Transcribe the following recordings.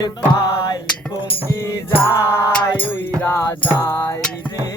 পাই বঙ্গি যায় উইরা যায় রে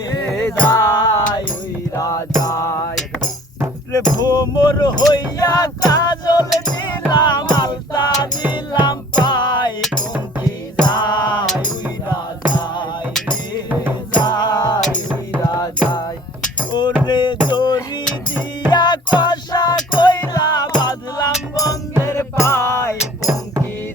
যায় উইরা যায় রে ভোমর হইয়া কাজল দিলাম, আলতা দিলাম, পাই বঙ্গি যায় উইরা যায় রে যায় উইরা যায় ওরে দড়ি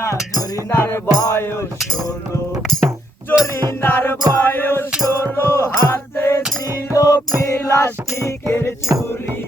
জরিনা জরিনার বয়স ষোলো। জরিনার বয়স ষোলো, হাতে ছিল প্লাস্টিকের চুরি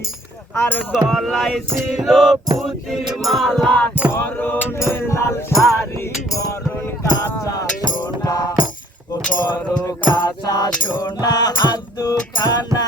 আর গলায় ছিল পুতির মালা করণের লাল শাড়ি করণ কাঁচা সোনা। বড় কাঁচা সোনা, হাত দুখানা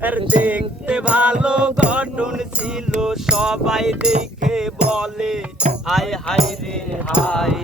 আর দেখতে ভালো গঠন ছিল সবাই দেখে বলে হায় হায় রে হায়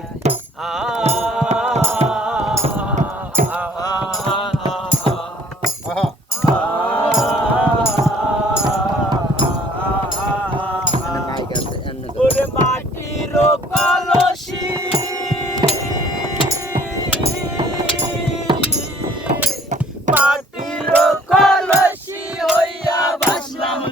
ওরে মাটির কলসি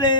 ওরে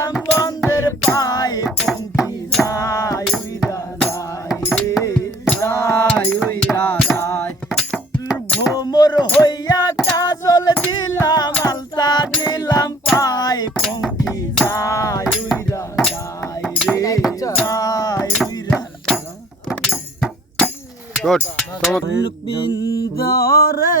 পিন্দরে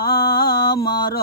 আমার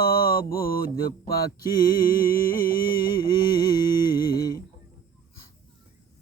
বুধ পাখি।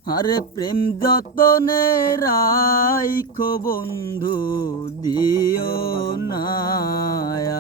আরে প্রেম যতনে রাইখো বন্ধু দিও না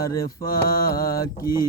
আরে ফাকি।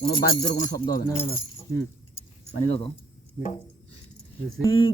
কোনো বাদ্যর কোনো শব্দ হবে না। না হুম। পানি দাও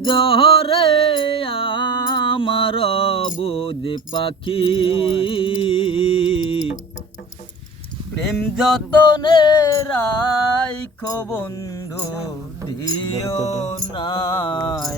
জহরে আমার বোধ পাখি। প্রেম যতনে রাইখো বন্ধু, দিও না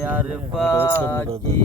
আর পাখি।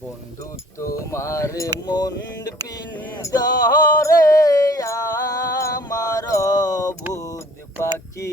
বন্ধু, তোমার মন পিন্দরে আমার বুধ পাখি।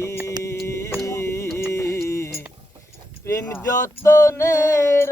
প্রেম যতনে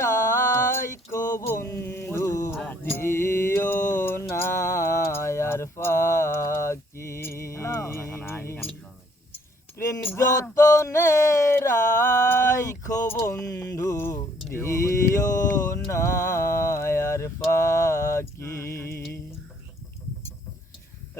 রাইকো বন্ধু, দিও না আর পাখি প্রেম যতনে রাইখো বন্ধু, দিও না আর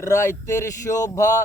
রাইতের শোভা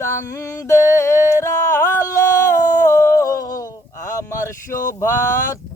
চান্দের আলো আমার শোভা,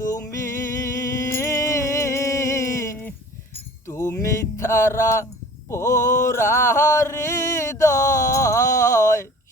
তুমি তুমি থারা পোরাহৃদয়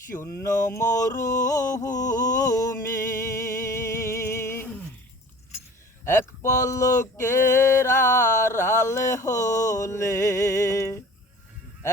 শূন্য মরুভূমি। এক পলকের আড়াল হলে,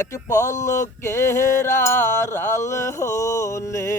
এক পলকের আড়াল হলে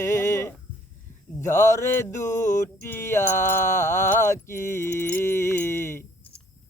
ধরে দুটি আকি।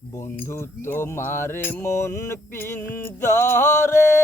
বন্ধু, তোমার মন পিন্দরে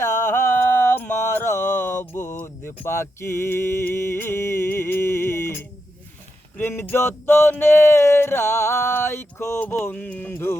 আমার বুধ পাখি। প্রেম যতনে রাইখো বন্ধু,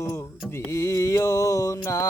দিও না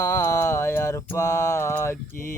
আর পাখি।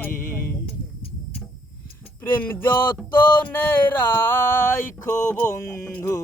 প্রেম যতনে রাইখো বন্ধু,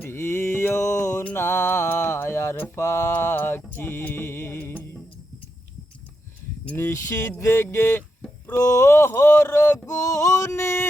দিও না আর পাখি। নিষিদ্ধে প্রহর গুনি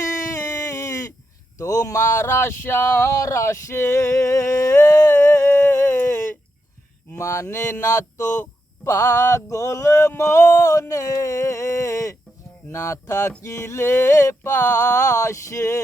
তোমার আশার আসে। মানে না তো পাগল মনে না থাকিলে পাশে।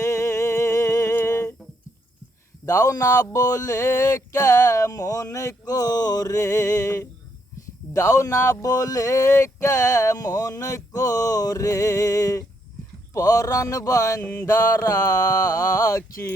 দাও না বলে কেমন করে। দাও না বলে কেমন করে। পরাণ বান্ধা রাখি।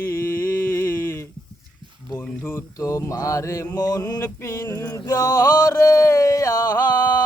বন্ধু তোমার মন পিঞ্জরে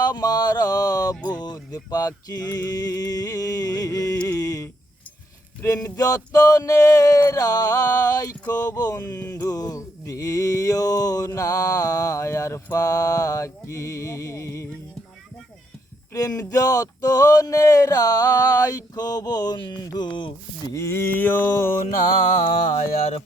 আমার বুধ পাখি। প্রেম যতনে রাইখো বন্ধু, দিও না ফাঁকি প্রেম যতনে রাইখো বন্ধু, দিও না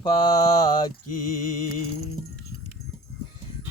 ফাঁকি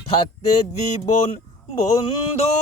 থাকতে জীবন বন্ধু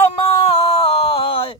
আমায়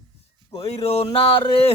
কইর না রে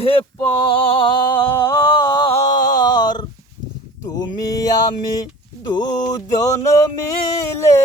তুমি, আমি দুজন মিলে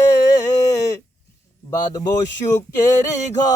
বাঁধব সুখের ঘর।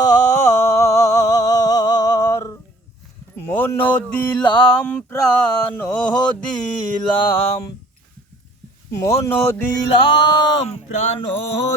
মন দিলাম প্রাণ দিলাম মন দিলাম, প্রাণ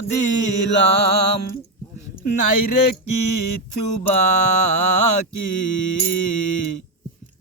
দিলাম। নাই রে কিছু বাকি।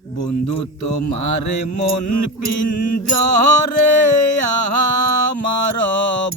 বন্ধু, তোমার মন পিঞ্জরে, আমার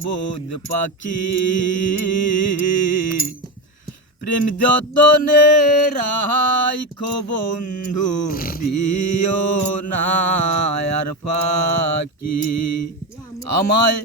বোধ পাখি। প্রেম যতনে রাইখো বন্ধু, দিও না আর ফাঁকি। আমায়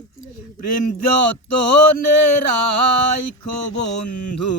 প্রেম যতনে রাইখো বন্ধু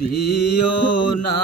দিও না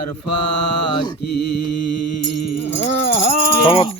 আর ফাঁকি।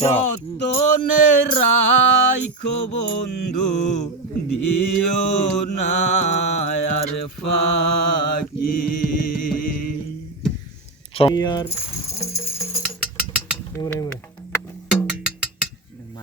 যতনে রাইখো বন্ধু দিও না আর ফাঁকি।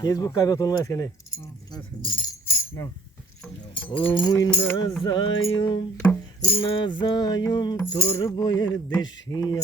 ফেসবুক কাবে তোলা আজকে ও মুই না যায়ুম না যায়ুম তোর বইয়ের দেশিয়া।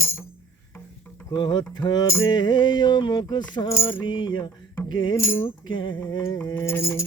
কথা রে অমক সারিয়া গেলু কেনে।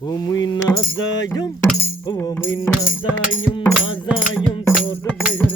ও মুই না যায়ুম ও মুই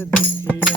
দেশিয়ার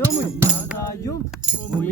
আমাকে সারিয়া গেলু কেন ও মুই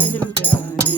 Thank you.